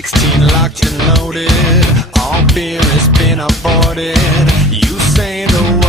16 locked and loaded. All beer has been aborted. You say the word.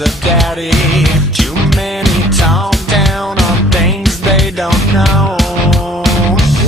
is a daddy. Too many talk down on things they don't know.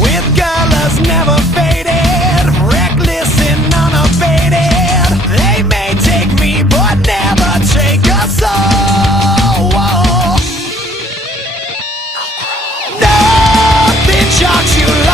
With colors never faded, reckless and unabated. They may take me, but never take us all. Nothing shocks you.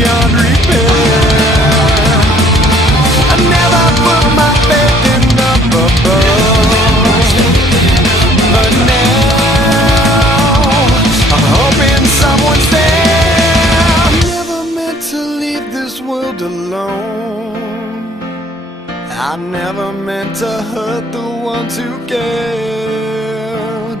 meant to hurt the ones who cared.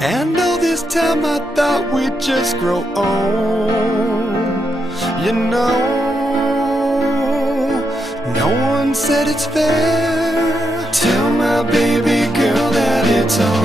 And all this time I thought we'd just grow old, you know. No one said it's fair. Tell my baby girl that it's all.